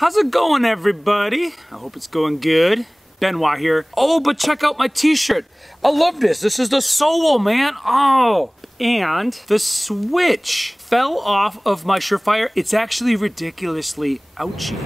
How's it going, everybody? I hope it's going good. Benwa here. Oh, but check out my t-shirt. I love this. This is the Solo, man. Oh. And the switch fell off of my Surefire. It's actually ridiculously ouchy.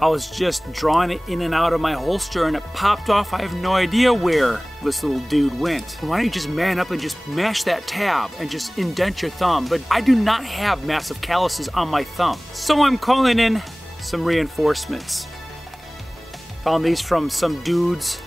I was just drawing it in and out of my holster and it popped off. I have no idea where this little dude went. Why don't you just man up and just mash that tab and just indent your thumb? But I do not have massive calluses on my thumb. So I'm calling in some reinforcements. Found these from some dudes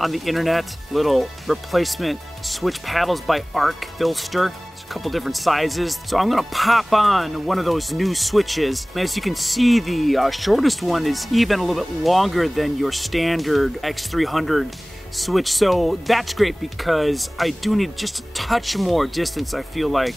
on the internet. Little replacement switch paddles by ARC Phlster a couple different sizes. So I'm gonna pop on one of those new switches. As you can see, the uh, shortest one is even a little bit longer than your standard X300 switch. So that's great because I do need just a touch more distance, I feel like,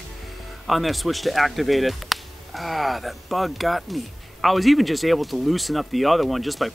on that switch to activate it. Ah, that bug got me. I was even just able to loosen up the other one just by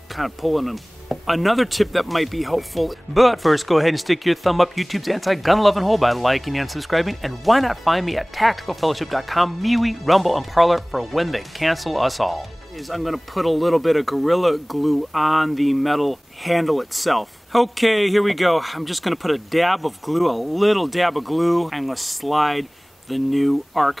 kind of pulling them Another tip that might be helpful. But first, go ahead and stick your thumb up YouTube's anti-gun loving hole by liking and subscribing. And why not find me at tacticalfellowship.com, MeWe, Rumble, and Parler for when they cancel us all. Is I'm gonna put a little bit of Gorilla Glue on the metal handle itself. Okay, here we go. I'm just gonna put a dab of glue, a little dab of glue. I'm gonna slide the new ARC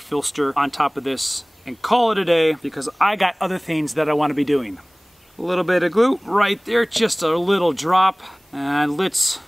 Phlster on top of this and call it a day because I got other things that I wanna be doing. A little bit of glue right there, just a little drop. And let's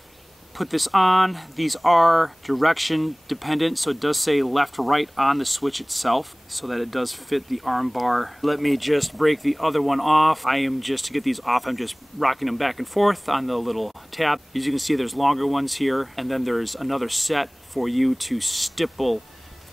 put this on. These are direction dependent, so it does say left right on the switch itself so that it does fit the arm bar. Let me just break the other one off. I am just, to get these off, I'm just rocking them back and forth on the little tab. As you can see, there's longer ones here, and then there's another set for you to stipple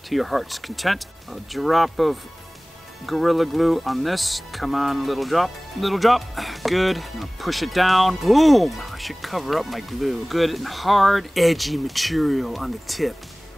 to your heart's content. A drop of Gorilla Glue on this. Come on, little drop, little drop. Good. push it down. Boom! I should cover up my glue. Good and hard, edgy material on the tip.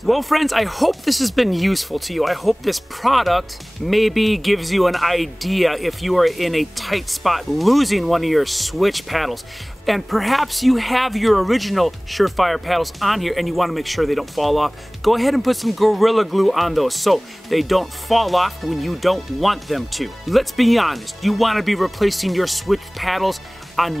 Well friends, I hope this has been useful to you. I hope this product maybe gives you an idea if you are in a tight spot losing one of your switch paddles. And perhaps you have your original Surefire paddles on here and you wanna make sure they don't fall off. Go ahead and put some Gorilla Glue on those so they don't fall off when you don't want them to. Let's be honest, you wanna be replacing your switch paddles on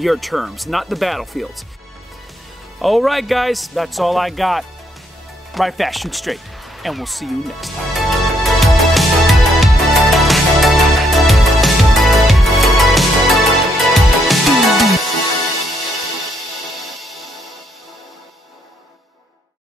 your terms, not the battlefield's. All right, guys, that's all I got. Ride fast, shoot straight, and we'll see you next time.